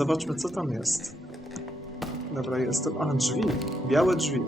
Zobaczmy, co tam jest. Dobra, jestem. A, drzwi. Białe drzwi.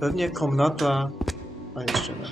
Pewnie komnata... A, jeszcze nie.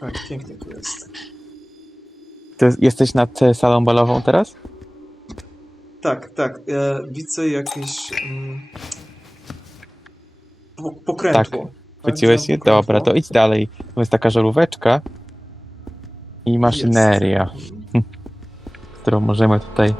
Tak, pięknie tu jest. Ty jesteś nad e, salą balową teraz? Tak, tak. E, widzę jakieś... Mm, pokrętło. Tak. Chwyciłeś je? Dobra, to idź dalej. To jest taka żaróweczka i maszyneria, którą możemy tutaj...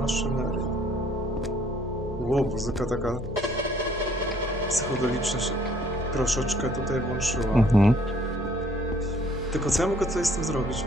Maszyneria. Ło, muzyka taka psychodeliczna się troszeczkę tutaj włączyła. Mhm. Tylko co ja mogę tutaj z tym zrobić?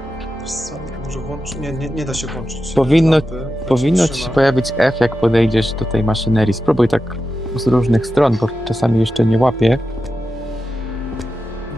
Może włączyć? Nie, nie, nie da się włączyć. Powinno- lampy. Powinno ci się pojawić F, jak podejdziesz do tej maszynerii. Spróbuj tak z różnych stron, bo czasami jeszcze nie łapie.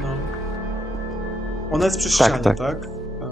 No. Ona jest przy Tak, ścianie, tak. tak? E, No,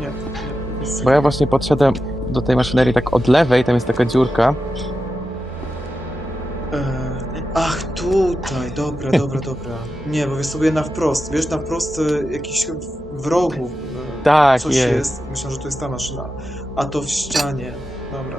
nie, nie. Jest Bo ja właśnie podszedłem do tej maszynerii tak od lewej, tam jest taka dziurka. E, Ach, tutaj, dobra, dobra, dobra. Nie, bo wiesz sobie na wprost, wiesz, na wprost e, jakiś w rogu e, Tak, coś jest. jest. Myślę, że to jest ta maszyna. A to w ścianie. Dobra.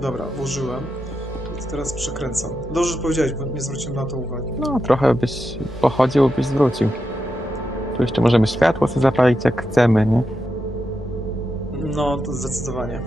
Dobra, włożyłem. Teraz przekręcam. Dobrze, że powiedziałeś, bo nie zwróciłem na to uwagi. No, trochę byś pochodził, byś zwrócił. Tu jeszcze możemy światło sobie zapalić jak chcemy, nie? No, to zdecydowanie.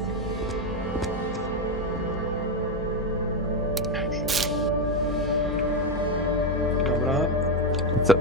Dobra. Co?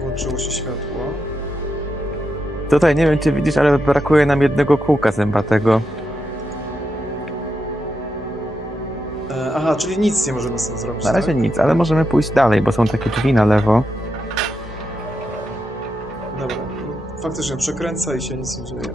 Włączyło się światło. Tutaj nie wiem, czy widzisz, ale brakuje nam jednego kółka zębatego. Czyli nic nie możemy z tym zrobić. Na razie tak? nic, ale możemy pójść dalej, bo są takie drzwi na lewo. Dobra. Faktycznie przekręca i się nic nie dzieje.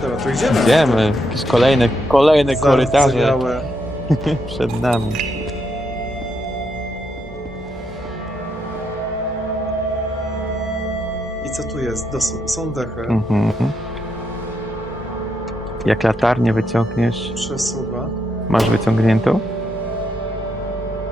Dobra, to idziemy. Idziemy, jakieś kolejne, kolejne korytarze Zardzewiałe. przed nami. I co tu jest? Dos- są dechy. Mhm. Jak latarnię wyciągniesz, Przesuwa. masz wyciągniętą?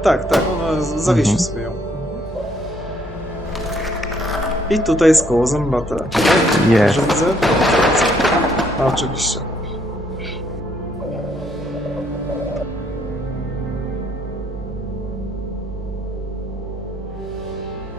Tak, tak, ona z- zawiesi Mhm. sobie ją. I tutaj jest koło zębate. Jest. Że widzę? A, oczywiście.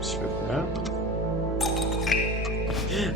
Świetnie.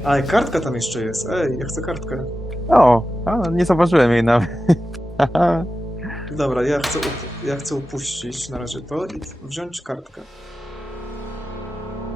A, i kartka tam jeszcze jest. Ej, ja chcę kartkę. O, a, nie zauważyłem jej nawet. Dobra, ja chcę, ja chcę upuścić na razie to i wziąć kartkę.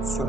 C.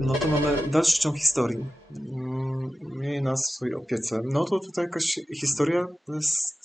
No to mamy dalszy ciąg historii. Mm, Miej nas w swojej opiece. No to tutaj jakaś historia jest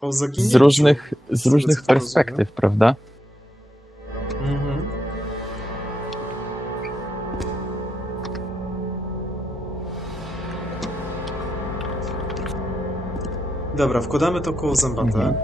o z zaginięciu. różnych, z różnych to rozumiem. perspektyw, prawda? Dobra, wkładamy to koło zębate. Mhm.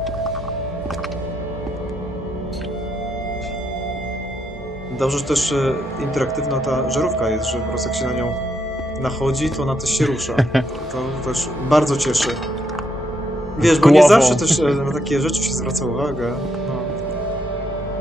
Dobrze, że też e, interaktywna ta żarówka jest, że po prostu jak się na nią nachodzi, to ona też się rusza. To też bardzo cieszy. Wiesz, bo nie Głową. zawsze też e, na takie rzeczy się zwraca uwagę. No.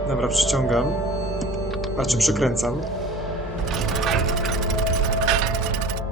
Dobra, przyciągam. Znaczy przykręcam.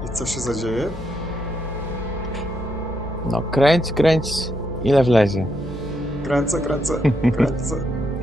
I co się zadzieje? No, kręć, kręć, ile wlezie. Kręcę, kręcę, kręcę.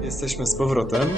Jesteśmy z powrotem.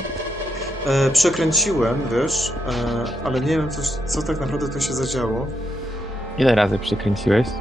E, przekręciłem, wiesz, e, ale nie wiem, co, co tak naprawdę tu się zadziało. Ile razy przykręciłeś? E,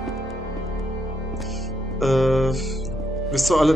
wiesz co, ale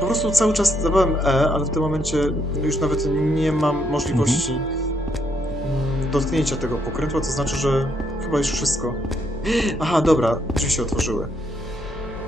po prostu cały czas dawałem E, ale w tym momencie już nawet nie mam możliwości mm, dotknięcia tego pokrętła, to znaczy, że chyba już wszystko. Aha, dobra, drzwi się otworzyły.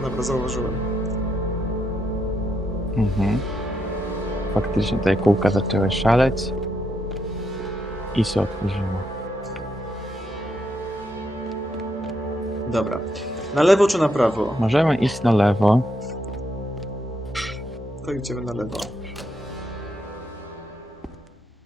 Dobra, zauważyłem. Mhm. Faktycznie tutaj kółka zaczęły szaleć i się otworzyło. Dobra. Na lewo czy na prawo? Możemy iść na lewo. To idziemy na lewo.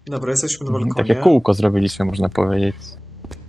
Dobra, jesteśmy na Mhm, balkonie. Takie kółko zrobiliśmy, można powiedzieć.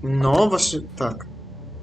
No, właśnie tak.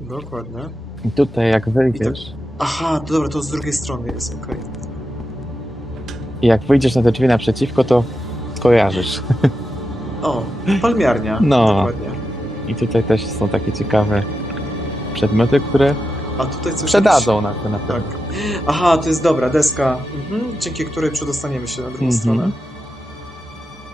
Dokładnie. I tutaj jak wyjdziesz, Aha, to dobra, to z drugiej strony jest, okej. i jak wyjdziesz na te drzwi naprzeciwko, to kojarzysz. O, palmiarnia. No. Dokładnie. I tutaj też są takie ciekawe przedmioty, które A tutaj coś... na to na Tak. pewno. Aha, to jest dobra, deska, mhm, dzięki której przedostaniemy się na drugą Mhm. stronę.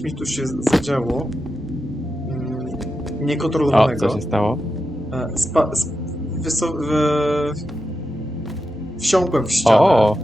Coś mi tu się zadziało. Mm, O, Niekontrolowanego. co się stało? E, Spa, sp, wyso, w, wsiąkłem w ścianę O.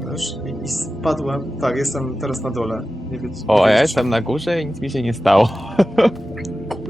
i, spadłem. Tak, jestem teraz na dole. Nie wiem, O, a ja jestem na górze i nic mi się nie stało.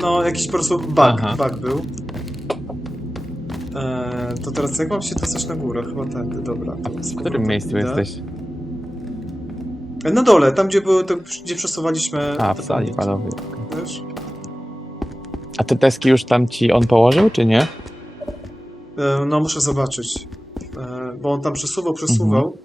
No, jakiś po prostu bug, Aha. bug był. E, to teraz jak mam się dostać na górę? Chyba tędy, dobra. z W którym miejscu idę. jesteś? Na dole, tam gdzie były, to, gdzie przesuwaliśmy A, w sali palowej. Wiesz? A te deski już tam ci on położył, czy nie? E, No, muszę zobaczyć. E, Bo on tam przesuwał, przesuwał.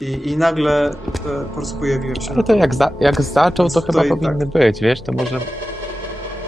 I, I nagle e, po prostu pojawiłem się. Ale na to jak, za, jak zaczął, to Więc chyba tutaj powinny być, wiesz? To, może,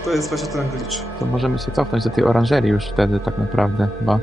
To jest właśnie ten glitch. to możemy się cofnąć do tej oranżerii już wtedy tak naprawdę chyba.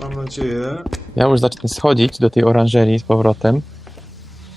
Mam nadzieję. Ja już zacznę schodzić do tej oranżerii z powrotem.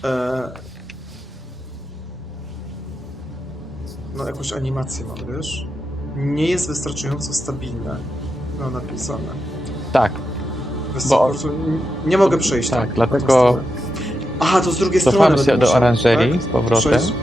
E... No, jakąś animację mam, wiesz? Nie jest wystarczająco stabilne. No, napisane. Tak, Bo- prostu nie mogę przejść tak, tą dlatego. Aha, to z drugiej strony się będę do oranżerii tak? z powrotem. Przejść.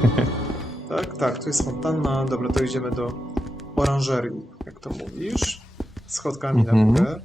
Tak, tak, tu jest fontanna. Dobra, to idziemy do oranżerii, jak to mówisz. Schodkami na Mhm. górę.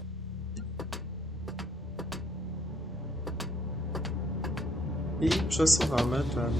I przesuwamy ten,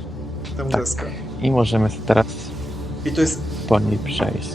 tę Tak. deskę. I możemy teraz I to jest po niej przejść.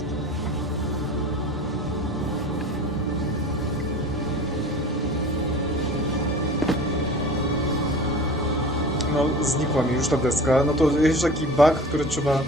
No, znikła mi już ta deska. No to jest taki bug, który trzeba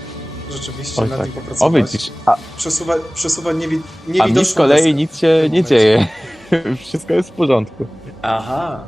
rzeczywiście Oj, nad tak. nim O popracować. widzisz, a, Przesuwa, przesuwa niewi a mi niewidoczną z kolei deskę. nic się nie dzieje. Wszystko jest w porządku. Aha.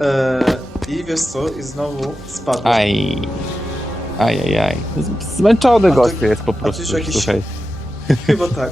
Eee, I wiesz co? I znowu spadłem. Aj. Aj, aj, aj. Z- Zmęczony A ty- gościu jest po ty prostu, jakiś- słuchaj. Chyba tak.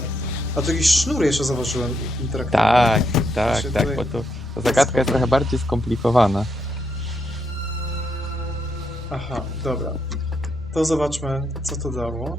A to jakiś sznur jeszcze zauważyłem interaktywny. Tak, tak, tak, tutaj- bo to, to zagadka jest trochę bardziej skomplikowana. Aha, dobra. To zobaczmy, co to dało.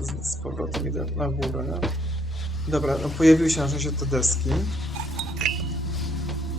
Z, z powrotem idę na górę. Dobra, no pojawiły się na szczęście te deski.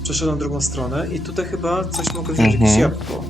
Przeszedłem drugą stronę i tutaj chyba coś mogę wziąć, jakieś Mhm. jabłko.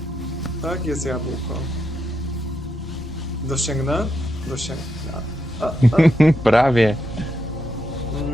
Tak, jest jabłko. Dosięgnę? Dosięgnę. A, a, Prawie.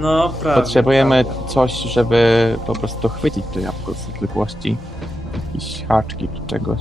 no, prawie. Potrzebujemy prawie. coś, żeby po prostu chwycić to jabłko z odległości. Jakieś haczki czy czegoś.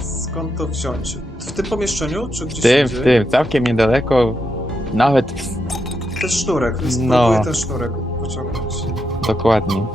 Skąd to wziąć? W tym pomieszczeniu, czy W gdzieś tym, indziej? w tym, całkiem niedaleko, nawet w... Ten sznurek, No. spróbuję ten sznurek pociągnąć. dokładnie.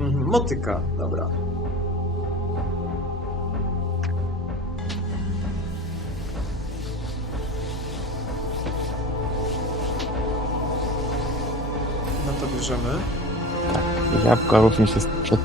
Mhm, motyka, dobra. No to bierzemy. Jabłko również jest przed,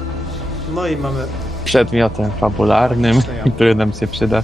No i mamy przedmiotem fabularnym, który nam się przyda.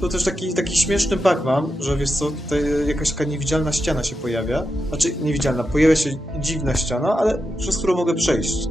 Tu też taki, taki śmieszny bug mam, że wiesz co, tutaj jakaś taka niewidzialna ściana się pojawia. Znaczy, niewidzialna, pojawia się dziwna ściana, ale przez którą mogę przejść.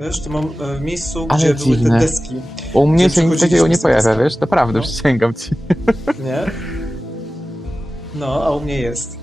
Wiesz, to mam e, w miejscu, Ale gdzie były te dziwne. deski, U mnie się nic takiego nie pojawia, wiesz? Naprawdę, No. przysięgam ci. nie? No, a u mnie jest.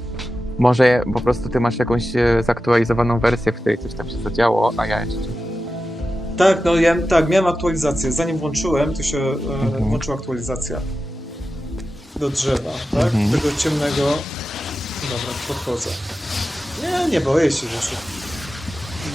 Może po prostu ty masz jakąś e, zaktualizowaną wersję, w której coś tam się zadziało, a ja jeszcze... Tak, no ja tak, miałem aktualizację. Zanim włączyłem, to się e, Mhm. włączyła aktualizacja. Do drzewa, tak? Mhm. Tego ciemnego. Dobra, podchodzę. Nie, nie boję się rzeczy.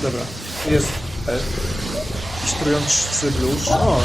Dobra, jest e, jakiś trujący blusz. O!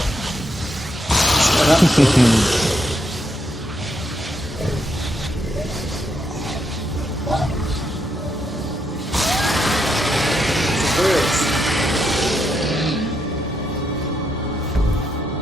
Raptor.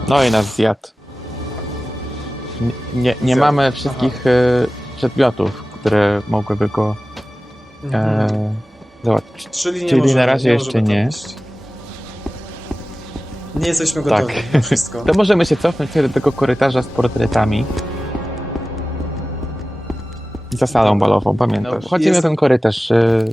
No i nas zjadł. Nie, nie, nie Zjadł. mamy wszystkich e, przedmiotów, które mogłyby go Mhm. e, załatwić. Czyli, nie czyli możemy, na razie nie jeszcze możemy nie. Nie jesteśmy Tak. gotowi na wszystko. To możemy się cofnąć sobie do tego korytarza z portretami. Za salą balową, pamiętasz? No, Chodzimy jest- ten korytarz, e,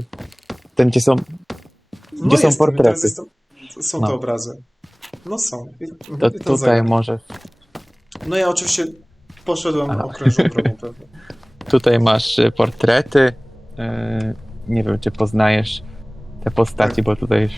ten gdzie są... No Gdzie są jestem, portrety? teraz Jestem, są No. te obrazy. No są. I, To i ten tutaj zegar. może... No ja oczywiście poszedłem okrężną drogą pewnie. Tutaj masz e, portrety. E, nie wiem, czy poznajesz te postaci, Tak. bo tutaj...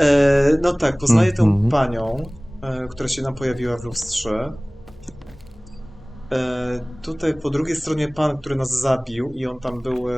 E, no tak, poznaję Mhm. tę panią, e, która się nam pojawiła w lustrze. E, tutaj po drugiej stronie pan, który nas zabił i on tam był e,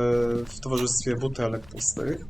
w towarzystwie butelek pustych.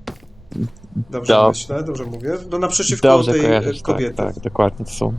Dobrze Dob- myślę, dobrze mówię. No naprzeciwko Dobrze tej e, kojarzysz, kobiety. tak, tak, dokładnie, to są...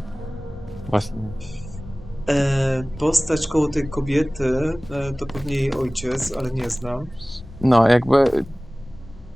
Właśnie... E, postać koło tej kobiety e, to pewnie jej ojciec, ale nie znam. No, jakby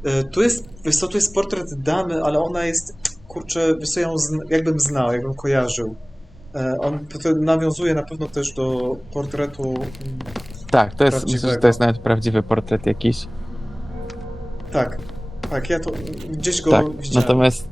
E, Tu jest, wiesz co, tu jest portret damy, ale ona jest, kurczę, wiesz co, ja ją zna, jakbym znał, jakbym kojarzył. E, On to nawiązuje na pewno też do portretu. mm, Tak, to jest, myślę, że Prawdziwego. to jest nawet prawdziwy portret jakiś. Tak, tak, ja to gdzieś go tak, widziałem. natomiast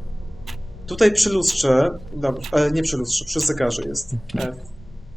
Tutaj przy lustrze, dobrze, e, nie przy lustrze, przy zegarze jest e,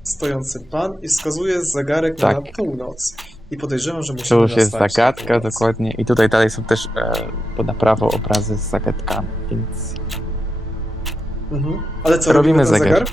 stojący pan i wskazuje zegarek Tak. na północ. I podejrzewam, że musimy już jest zagadka, dokładnie. I tutaj dalej są też e, na prawo obrazy z zagadkami, więc Mhm. Ale co, Robimy robimy zegar?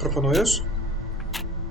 Proponujesz?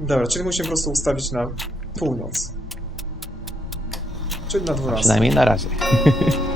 Dobra, czyli musimy po prostu ustawić na północ. Czyli na 12. przynajmniej na razie.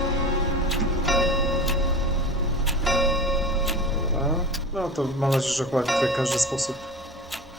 to mam nadzieję, że chyba tutaj każdy sposób.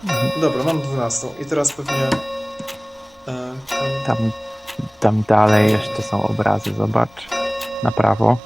Mhm. Dobra, mam 12. I teraz pewnie. E, tam- Tam, dalej jeszcze są obrazy, zobacz. Na prawo.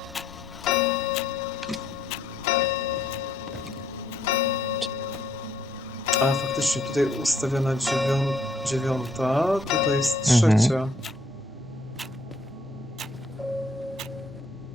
a faktycznie tutaj ustawiona dziewią, dziewiąta, tutaj jest Mhm. trzecia.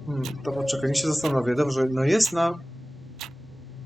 Hmm, to poczekaj, mi się zastanowię. Dobrze, no jest na.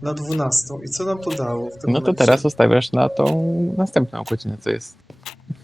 Na 12. I co nam to dało w tym No to momencie? teraz ustawiasz na tą następną godzinę, co jest.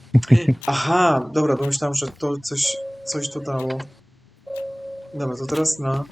Aha, dobra, bo myślałem, że to coś, coś to dało. Dobra, to teraz na,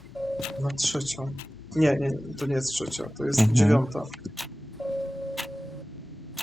na trzecią. Nie, nie, to nie jest trzecia, to jest Mhm. dziewiąta.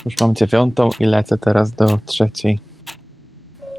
Już mam dziewiątą i lecę teraz do trzeciej.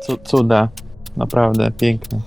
Cu- cuda. Naprawdę piękne.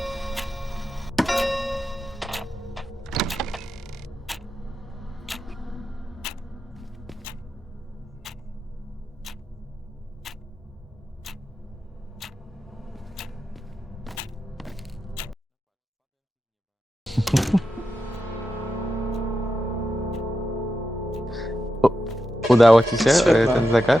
Udało ci się Świetne. ten zegar?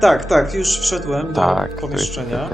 Tak, tak, już wszedłem do Tak. jest pomieszczenia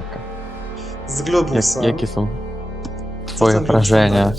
z Jak, globusa. jakie są twoje wrażenia?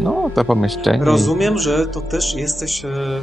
No, to pomieszczenie. Rozumiem, że to też jesteś e, mm,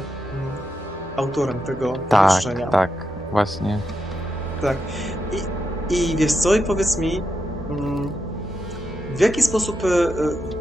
autorem tego Tak, pomieszczenia. tak, właśnie. Tak. I, I wiesz co, i powiedz mi, mm, w jaki sposób e, e,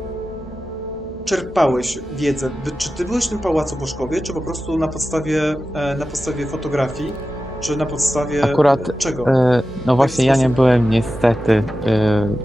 czerpałeś wiedzę? Czy ty byłeś w tym Pałacu Bożkowie, czy po prostu na podstawie, e, na podstawie fotografii, czy na podstawie Akurat, czego? E, no właśnie, ja nie byłem niestety e,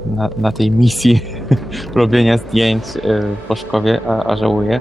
na, na tej misji robienia zdjęć e, w Boszkowie, a, a żałuję,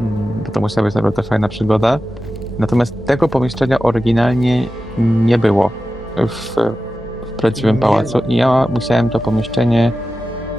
Mm, bo to musiała być naprawdę fajna przygoda. Natomiast tego pomieszczenia oryginalnie nie było w, w prawdziwym Nie pałacu i ja musiałem to pomieszczenie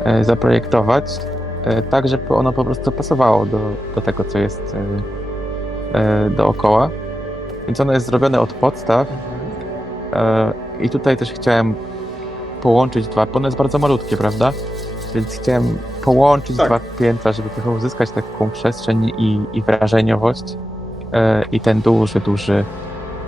e, zaprojektować tak, żeby ono po prostu pasowało do, do tego, co jest e, e, dookoła. Więc ono jest zrobione od podstaw. E, I tutaj też chciałem połączyć dwa, bo ono jest bardzo malutkie, prawda? Więc chciałem połączyć Tak. dwa piętra, żeby trochę uzyskać taką przestrzeń i, i wrażeniowość. E, I ten duży, duży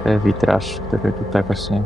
e, witraż, który tutaj właśnie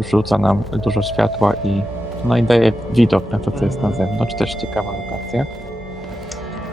rzuca nam dużo światła i, no i daje widok na to, co jest na zewnątrz. Też ciekawa lokacja.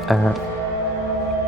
E,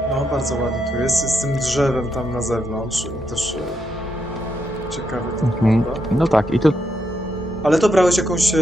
No, bardzo ładnie tu jest, z tym drzewem tam na zewnątrz. Też e, ciekawe to mhm. No tak, i tu Ale to brałeś jakąś, e,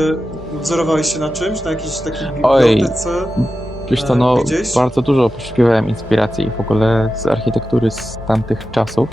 wzorowałeś się na czymś? Na jakiejś takiej bibliotece? Wiesz co, E, no gdzieś? bardzo dużo poszukiwałem inspiracji w ogóle z architektury z tamtych czasów.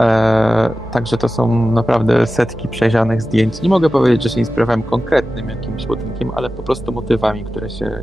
E, także to są naprawdę setki przejrzanych zdjęć. Nie mogę powiedzieć, że się inspirowałem konkretnym jakimś budynkiem, ale po prostu motywami, które się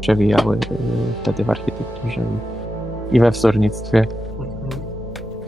przewijały e, wtedy w architekturze i, i we wzornictwie.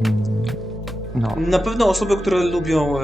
Mhm. No. Na pewno osoby, które lubią e,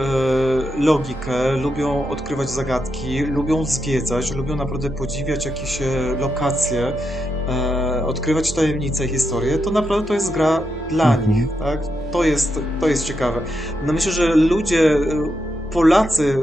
logikę, lubią odkrywać zagadki, lubią zwiedzać, lubią naprawdę podziwiać jakieś e, lokacje, e, odkrywać tajemnice, historie, to naprawdę to jest gra dla Mhm. nich, tak? To jest, to jest ciekawe. No myślę, że ludzie, e, Polacy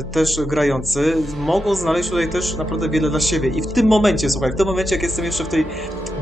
e, też grający, mogą znaleźć tutaj też naprawdę wiele dla siebie. I w tym momencie, słuchaj, w tym momencie, jak jestem jeszcze w tej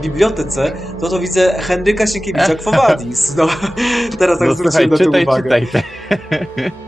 bibliotece, to to widzę Henryka Sienkiewicza Quo Vadis. No, teraz tak No, zwróciłem na to uwagę. czytaj. Te.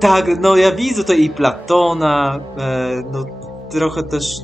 Tak, no ja widzę tutaj i Platona, e, no trochę też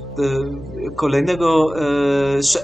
e, kolejnego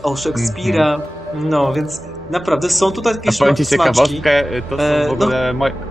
o Szekspira, no więc naprawdę są tutaj A jakieś powiem ci ciekawostkę, to są w ogóle moje...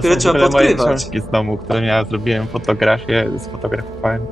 To które są w trzeba ogóle moje podkrywać. książki z domu, które ja zrobiłem fotografię, sfotografowałem.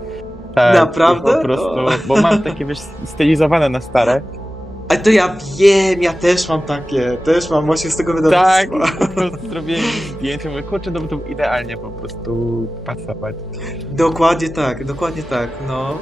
Tak, Naprawdę? Po prostu, O. bo mam takie, wiesz, stylizowane na stare. A to ja wiem, ja też mam takie, też mam właśnie z tego Tak, wydawnictwa. po prostu zrobiłem zdjęcie, mówię, kurczę, no bo to idealnie po prostu pasować. Dokładnie tak, dokładnie tak, no.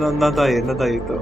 no nadaje, nadaje to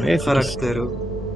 No, jest charakteru.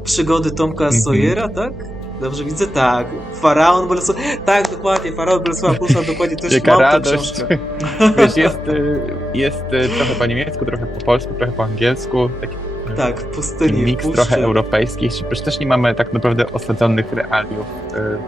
Przygody Tomka Mhm. Sawyera, tak? Dobrze widzę? Tak. Faraon Bolesław... Tak, dokładnie, Faraon Bolesława Prusza, dokładnie też Jaka mam tę radość. książkę. Wiesz, jest, y, jest y, trochę po niemiecku, trochę po polsku, trochę po angielsku. Taki Tak, w pustyni, miks trochę europejskich. Przecież też nie mamy tak naprawdę osadzonych realiów, y,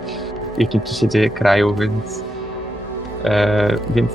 w jakim tu się dzieje kraju, więc... E, więc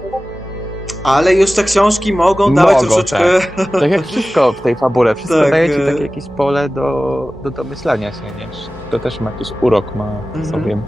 Ale już te książki mogą dawać Mogą, troszeczkę... tak jak wszystko w tej fabule, wszystko Tak, daje ci e- takie jakieś pole do, do domyślania się, nie? To też ma jakiś urok ma Mhm. sobie.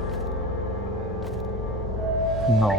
No.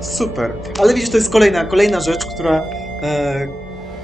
Super. Ale widzisz, to jest kolejna, kolejna rzecz, która... E,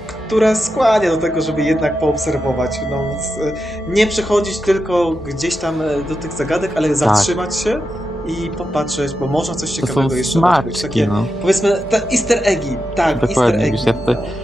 która skłania do tego, żeby jednak poobserwować. No, e, nie przechodzić tylko gdzieś tam e, do tych zagadek, ale zatrzymać się i popatrzeć, bo można coś Tak. Ciekawego jeszcze odkryć. smaczki, Takie, no. powiedzmy, te easter eggi. Tak, Dokładnie, easter eggi. tutaj-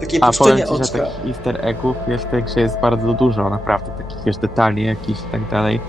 Takie A powiem ci, że takich easter eggów jest w tej grze jest bardzo dużo, naprawdę, takich wiesz, detali jakichś i tak dalej.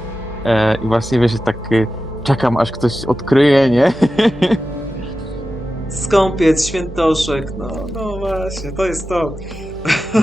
E, I właśnie wiesz, tak, y, czekam aż ktoś odkryje, nie? Skąpiec, świętoszek, no, no właśnie, to jest to.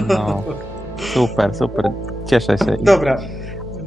No. Super, super, cieszę się. Dobra,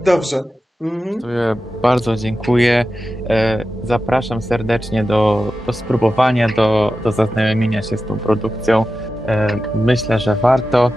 dobrze. Mhm. Bardzo dziękuję. E, Zapraszam serdecznie do, do spróbowania, do, do zaznajomienia się z tą produkcją. E, Myślę, że warto.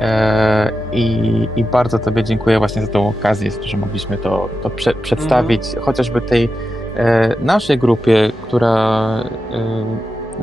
E, I, I bardzo Tobie dziękuję właśnie za tą okazję, że mogliśmy to, to prze, przedstawić, chociażby tej naszej grupie, która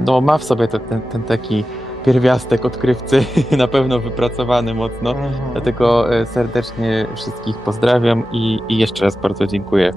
no, ma w sobie te, ten, ten taki pierwiastek odkrywcy na pewno wypracowany mocno. Mhm. Dlatego e, serdecznie wszystkich pozdrawiam i, i jeszcze raz bardzo dziękuję.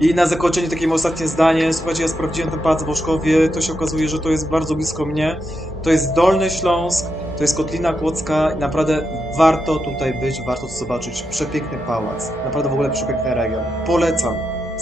I na zakończenie takie moje ostatnie zdanie. Słuchajcie, ja sprawdziłem ten pałac w Boszkowie. To się okazuje, że to jest bardzo blisko mnie. To jest Dolny Śląsk, to jest Kotlina Kłodzka. i Naprawdę warto tutaj być, warto to zobaczyć. Przepiękny pałac. Naprawdę w ogóle przepiękny region. Polecam.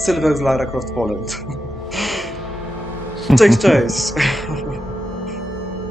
Silver z Lara Croft Poland. Cześć, cześć.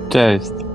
Cześć!